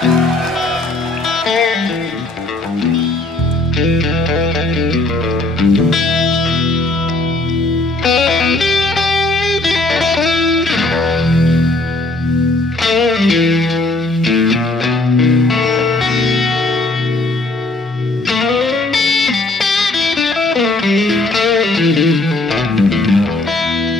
Thank you.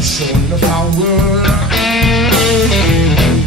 showing the power,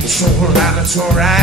so right, it's alright.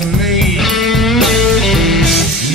to me.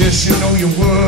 Yes, you know you would.